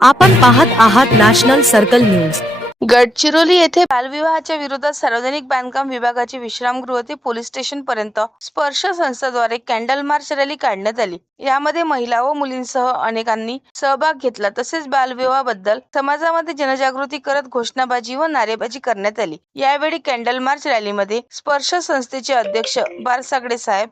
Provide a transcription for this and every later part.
आपण पाहत आहात नॅशनल सर्कल न्यूज. गडचिरोली येथे बालविवाहाच्या विरोधात सार्वजनिक बांधकाम विभागाची विश्रामगृह ते पोलीस स्टेशन पर्यंत स्पर्श संस्थाद्वारे कॅन्डल मार्च रॅली काढण्यात आली. यामध्ये महिला व मुलींसह अनेकांनी सहभाग घेतला. तसेच बालविवाहाबद्दल समाजामध्ये जनजागृती करत घोषणाबाजी व नारेबाजी करण्यात आली. यावेळी कॅन्डल मार्च रॅलीमध्ये स्पर्श संस्थेचे अध्यक्ष बारसागडे साहेब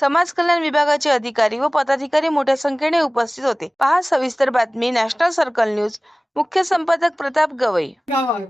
समाज कल्याण विभागाचे अधिकारी व पदाधिकारी मोठ्या संख्येने उपस्थित होते. पहा सविस्तर बातमी नॅशनल सर्कल न्यूज मुख्य संपादक प्रताप गवई. गावात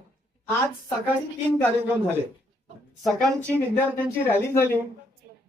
आज सकाळी तीन कार्यक्रम झाले. सकाळची विद्यार्थ्यांची रॅली झाली.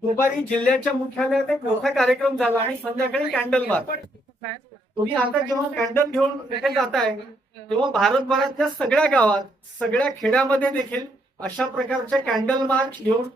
दुपारी जिल्ह्याच्या मुख्यालयात एक मोठा कार्यक्रम झाला आणि संध्याकाळी कॅन्डल मार्च तुम्ही आता जेव्हा कॅन्डल घेऊन तिथे जाताय तेव्हा भारतभरातल्या सगळ्या गावात सगळ्या खेड्यामध्ये देखील अशा प्रकारच्या कॅन्डल मार्च घेऊन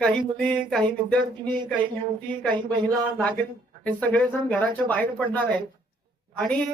काही मुली काही विद्यार्थिनी काही युवती काही महिला नागरिक हे सगळेजण घराच्या बाहेर पडणार आहेत. आणि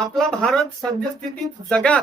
आपला भारत सद्यस्थितीत जगात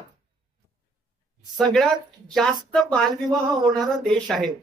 सगळ्यात जास्त बालविवाह होणारा देश आहे.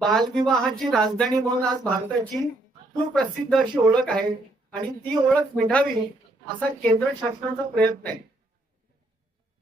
बालविवाहाची राजधानी म्हणून आज भारताची सुप्रसिद्ध अशी ओळख आहे आणि ती ओळख मिठावी असा केंद्र शासनाचा प्रयत्न आहे.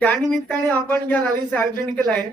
त्यानिमित्ताने आपण या रॅलीचं आयोजन केलं आहे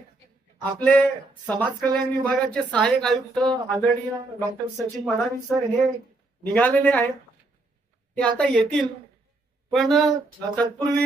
आपले समाज कल्याण विभागाचे सहाय्यक आयुक्त आदरणीय डॉक्टर सचिन मडावी सर हे निघालेले आहेत. ते आता येतील. पण तत्पूर्वी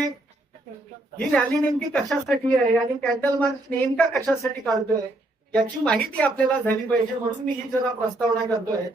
ही रॅली नेमकी कशासाठी आहे आणि कॅन्डल मार्च नेमका कशासाठी काढतोय याची माहिती आपल्याला झाली पाहिजे म्हणून मी ही जरा प्रस्तावना करतोय.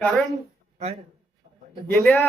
कारण गेल्या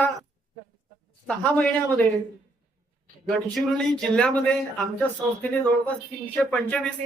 सहा महिन्यामध्ये गडचिरोली जिल्ह्यामध्ये आमच्या संस्थेने जवळपास तीनशे पंचवीस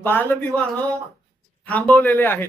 बालविवाह थांबवलेले आहेत.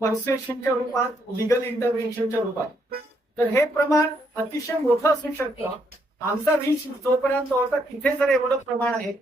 परसेशनच्या रूपात लिगल इंटरव्हेन्शनच्या रूपात. तर हे प्रमाण अतिशय मोठं असू शकतं. आमचा विष जोपर्यंत होता तिथे जर एवढं प्रमाण आहे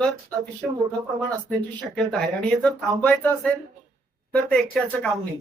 तर अतिशय मोठं प्रमाण असण्याची शक्यता आहे. आणि हे जर थांबवायचं असेल तर ते एकट्याचं काम नाही.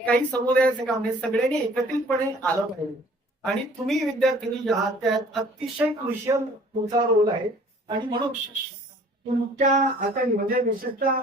काही समुदायाचं काम नाही. सगळ्यांनी एकत्रितपणे आलं पाहिजे. आणि तुम्ही विद्यार्थ्यांनी जे आहात त्यात अतिशय क्रुशियल तुमचा रोल आहे. आणि म्हणून तुमच्या हाताने म्हणजे विशेषतः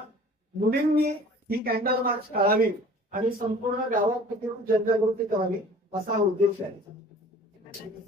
मुलींनी ही कॅन्डल मार्च काढावी आणि संपूर्ण गावात जनजागृती करावी. असा उद्देश आहे.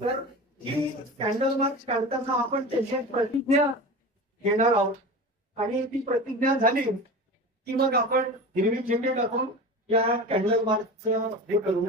तर ही कॅन्डल मार्च काढताना आपण त्याची प्रतिज्ञा घेणार आहोत. आणि ती प्रतिज्ञा झाली की मग आपण हिरवी झेंडे टाकून या कॅन्डल मार्च हे करू.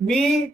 मी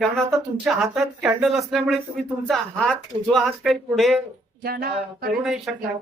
कारण आता तुमच्या हातात कॅन्डल असल्यामुळे तुम्ही तुमचा हात उजवा हात काही पुढे करू नाही शकणार.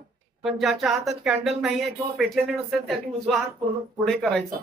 पण ज्याच्या हातात कॅन्डल नाहीये किंवा पेटलेले नसेल त्यांनी उजवा हात पुढे करायचा.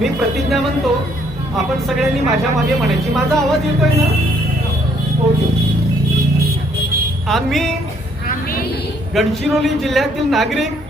मी प्रतिज्ञा म्हणतो आपण सगळ्यांनी माझ्या मागे म्हणायची. माझा आवाज येतोय ना ओके. आम्ही गडचिरोली जिल्ह्यातील नागरिक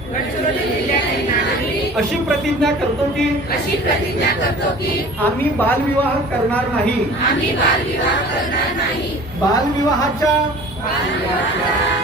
अशी प्रतिज्ञा करतो की अशी प्रतिज्ञा करतो की आम्ही बालविवाह करणार नाही. आम्ही बालविवाह करणार नाही. बालविवाहाच्या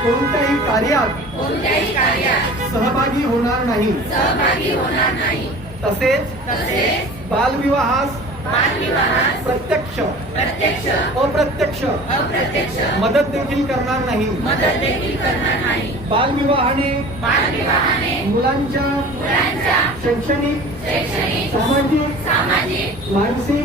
कोणत्याही कार्यात सहभागी होणार नाही. सहभागी होणार नाही. तसेच तसेच बालविवाहास प्रत्यक्ष. प्रत्यक्ष. अप्रत्यक्ष. अप्रत्यक्ष. मदत देखील करणार नाही. मदत देखील करणार नाही. बालविवाहाने बालविवाहाने मुलांच्या मुलांच्या शैक्षणिक शैक्षणिक सामाजिक सामाजिक मानसिक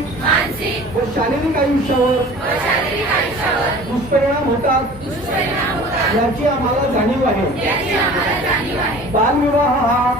मानसिक व शारीरिक आयुष्यावर शारीरिक आयुष्यावर दुष्परिणाम होतात. दुष्परिणाम होतात. याची आम्हाला जाणीव आहे. याची आम्हाला जाणीव आहे. बालविवाह हा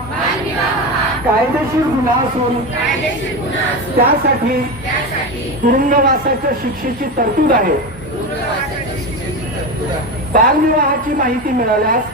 कायदेशीर गुन्हा असून त्यासाठी तुरुंगवासाच्या शिक्षेची तरतूद आहे. बालविवाहाची माहिती मिळाल्यास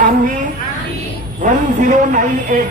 आम्ही वन झिरो नाईन एट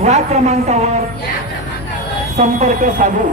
या क्रमांकावर संपर्क साधू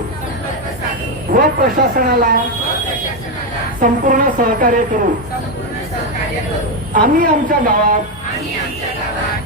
व प्रशासनाला व प्रशासनाला संपूर्ण सहकार्य करू. संपूर्ण सहकार्य करू आम्ही आमच्या गावात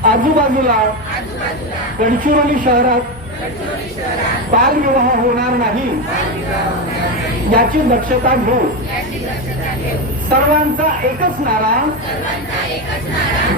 आजूबाजूला गडचिरोली शहरात बालविवाह होणार नाही याची दक्षता घेऊ. सर्वांचा एकच नारा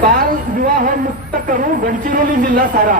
बाल विवाह मुक्त करू गडचिरोली जिल्हा सारा.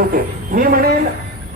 ओके. मी म्हणेन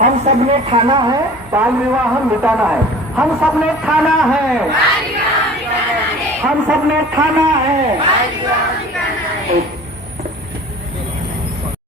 हम सबने खाना है बाल विवाह मिटाना है. हम सबने थाना है. हम सबने खाना है।